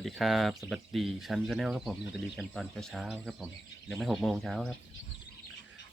วัสดีครับ สวัสดีชั้นชาแนลครับผมสวัสดีกันตอนเช้าๆครับผมยังไม่หกโมงเช้าครับ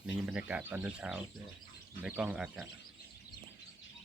นี่บรรยากาศตอนเช้าๆในกล้องอาจจะ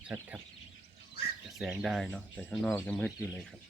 ชัดครับจะแสงได้เนาะแต่ข้างนอกยังมืดอยู่เลยครับ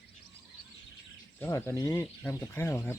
ก็ตอนนี้ทำกับข้าวครับ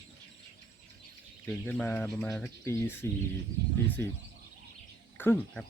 ตื่นขึ้นมาประมาณสักตีสี่ตีสี่ครึ่งครับ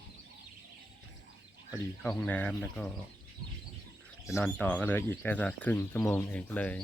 พอดีเข้าห้องน้ำแล้วก็จะนอนต่อก็เลยอีกแค่สักครึ่งชั่วโมงเองก็เลย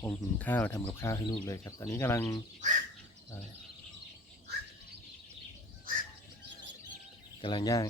คงหุงข้าวทำกับข้าวให้ลูกเลยครับ ตอนนี้กำลังอ่ากำลังย่าง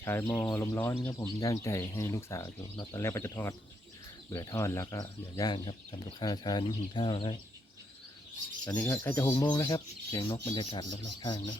ใช้หม้อลมร้อนครับผมย่างไก่ให้ลูกสาวอยู่ตอนแรกว่าจะทอดเบื่อทอดแล้วก็เดี๋ยวย่างครับทำกับข้าวเช้านี้หุงข้าวให้ตอนนี้ก็ใกล้จะหกโมงแล้วครับ เสียงนกบรรยากาศรอบๆข้างนะ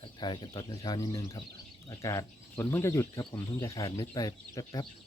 ทักทายกันตอนเช้านิดนึงครับ อากาศฝนเพิ่งจะหยุดครับผมเพิ่งจะขาดเม็ดไปแป๊บๆ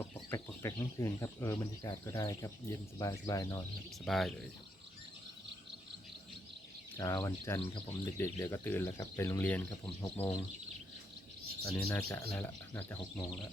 ตกปอกแปกปอกแปกทั้งคืนครับเออบรรยากาศก็ได้ครับเย็นสบายสบายนอนครับสบายเลยเช้าวันจันทร์ครับผมเด็กๆเดี๋ยวก็ตื่นแล้วครับไปโรงเรียนครับผมหกโมงตอนนี้น่าจะอะไรละน่าจะหกโมงแล้ว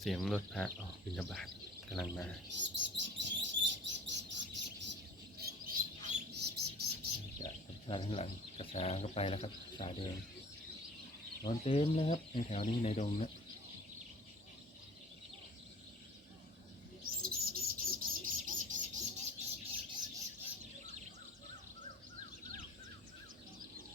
เสียงรถพระออกบินบาตกำลังมาจะทางข้างหลังกระชาก็ไปแล้วครับสายแดง นอนเต็มเลยครับ ในแถวนี้ในดงเนะ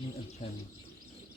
นี่อันชัน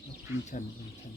อันชันอันชัน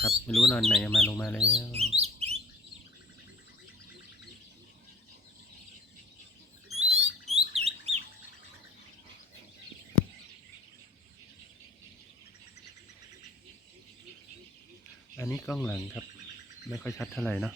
นะครับ ไม่รู้นอนไหนมาลงมาแล้วอันนี้กล้องหลังครับ ไม่ค่อยชัดเท่าไหร่เนาะ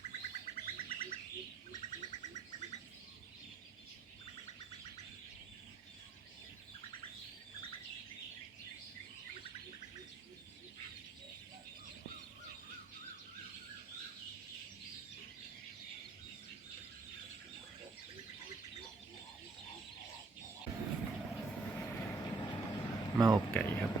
มาอบไก่ครับ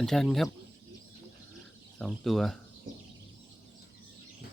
อันชันครับสองตัว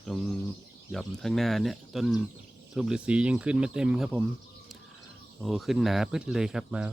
ตรงหย่อมข้างหน้าเนี่ยต้นทูบฤาษียังขึ้นไม่เต็มครับผม โอ้ขึ้นหนาปึ๊ดเลยครับมา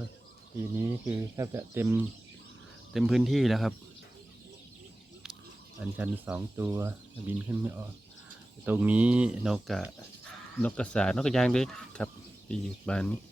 ปีนี้คือแทบจะเต็มเต็มพื้นที่แล้วครับ อันชันสองตัวบินขึ้นไม่ออก ตรงนี้นกกะนกกระสานกกระยางเล็กครับที่อยู่บ้านนี้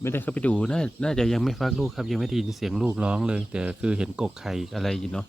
ไม่ได้เข้าไปดูน่าน่าจะยังไม่ฟักลูกครับ ยังไม่ได้ยินเสียงลูกร้องเลย แต่คือเห็นกกไข่อะไรอยู่เนาะ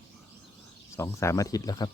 สองสามอาทิตย์แล้วครับ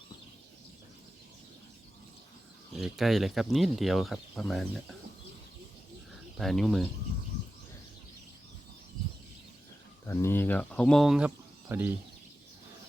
เอ่อใกล้เลยครับนิดเดียวครับประมาณเนี้ยปลายนิ้วมือ ตอนนี้ก็หกโมงครับ พอดี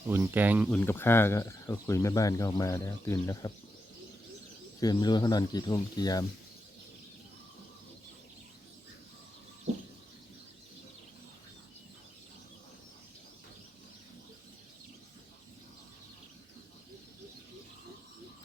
อุ่นแกงอุ่นกับข้าวก็คุยแม่บ้านก็ออกมาแล้วตื่นแล้วครับคืนไม่รู้เขานอนกี่ทุ่มกี่ยาม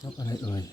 นกอะไรเอ่ย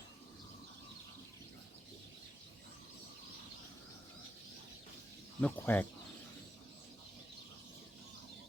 นกแขก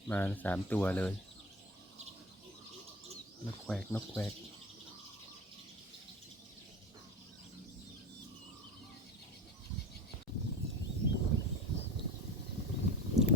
มาสามตัวเลย นกแขกนกแขก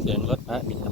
เสียงรถพระบิน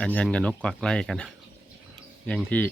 อันยันกับนกกวักไล่กันย่งที่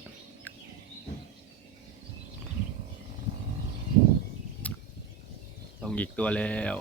ลงอีกตัวแล้ว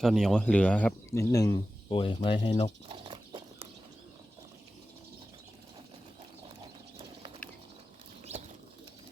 ข้าวเหนียวเหลือครับ นิดนึง โปยไว้ให้นก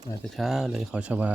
มาแต่ช้าเลยขอชวา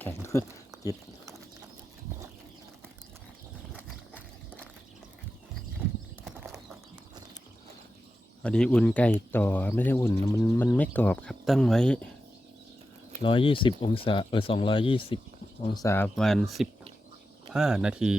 แข็งจิตพอดีอุ่นไก่ต่อไม่ใช่อุ่นมันมันไม่กรอบครับตั้งไว้ ร้อยยี่สิบองศาเออสองร้อยยี่สิบองศาประมาณสิบห้านาที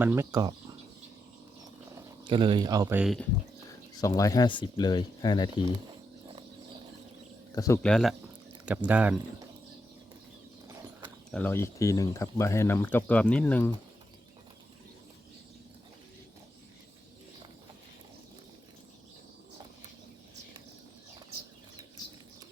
มันไม่กรอบ ก็เลยเอาไปสองร้อยห้าสิบเลยห้านาที ก็สุกแล้วล่ะกับด้านแต่รออีกทีหนึ่งครับมาให้น้ำกรอบๆนิดนึง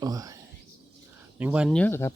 โอ้ย ยังวันเยอะครับ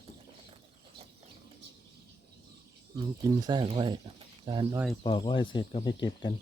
กินซากไว้จานอ้อยปอกอ้อยเสร็จก็ไปเก็บกัน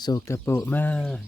โซกระโปะมาก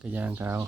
กระยางขาว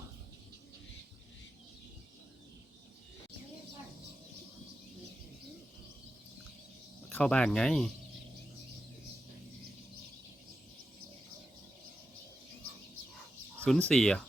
เข้าบ้านไงศูนย์สี่อะ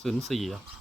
ศูนย์สี่อะ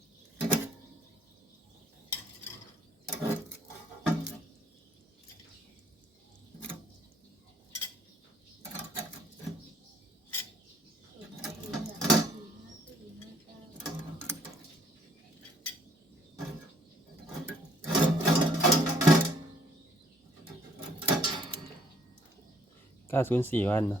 ก้าศูนย์สี่วันนะ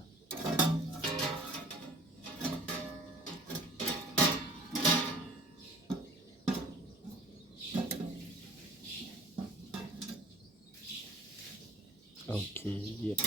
โอเคเยียบ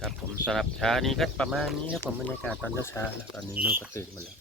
ครับผมสำหรับเช้านี้ก็ประมาณนี้ครับผมบรรยากาศตอนเช้าตอนนี้ลูกก็ตื่นมาแล้ว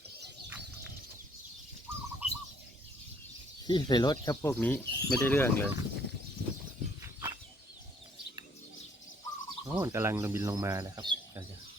ขี้ใส่รถครับพวกนี้ไม่ได้เรื่องเลยโอ้กำลังลงบินลงมานะครับเดี๋ยวๆ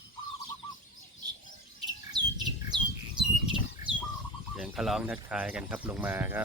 เสียงเขาร้องทักทายกันครับลงมาก็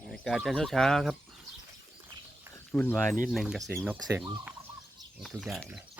บรรยากาศตอนเช้าๆครับวุ่นวายนิดนึงกับเสียงนกเสียงทุกอย่างนะ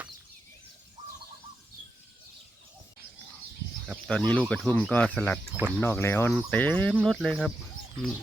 ครับตอนนี้ลูกกระทุ่มก็สลัดขนนอกแล้วเต็มรถเลยครับอืม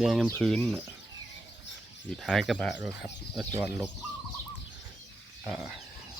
แดงๆกันพื้น อยู่ท้ายกระบะรถครับแล้วจอดลบ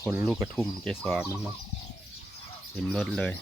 ขนลูกกระทุ่มเกสรมันเนาะเต็มรถเลย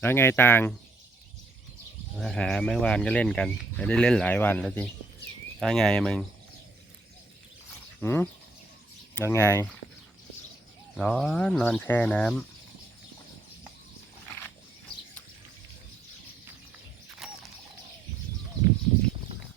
แล้วไงต่างมาหาไม้วานก็เล่นกันไม่ได้เล่นหลายวันแล้วสิถ้าไงมึง หืมแล้วไง ร้อนนอนแช่น้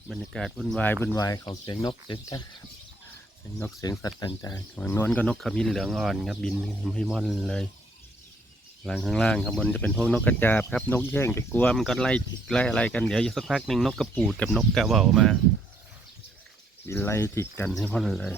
บรรยากาศวุ่นวายวุ่นวายของเสียงนกเสียงกาเสียงนกเสียงสัตว์ต่างๆข้างโน้นก็นกขมิ้นเหลืองอ่อนครับบินให้ม่อนเลย หลังข้างล่างข้างบนจะเป็นพวกนกกระจาบครับนกแย่งไปกลัวมันก็ไล่จิกไล่อะไรกันเดี๋ยวสักพักหนึ่งนกกระปูดกับนกกระเหว่ามาบินไล่จิกกันให้ม่อนเลย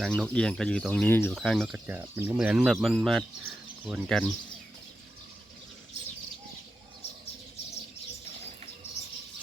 นางนกเอียงก็อยู่ตรงนี้อยู่ข้างนกกระจาบมันก็เหมือนแบบมันมากวนกัน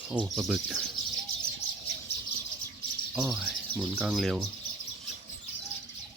โอ้ปลาบึกโอ้ยหมุนกล้องเร็ว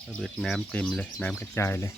ปลาบึกน้ำเต็มเลย น้ำกระจายเลย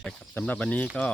ไปครับสำหรับวันนี้ก็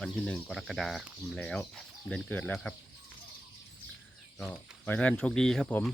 วันที่หนึ่งกรกฎาคมแล้ว เดือนเกิดแล้วครับ ก็ ขอให้ท่านโชคดีครับผม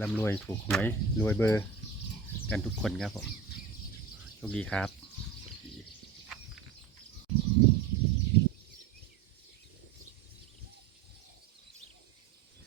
ร่ำรวยถูกหวยรวยเบอร์ กันทุกคนครับผมโชคดีครับ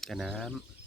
กระน้ำ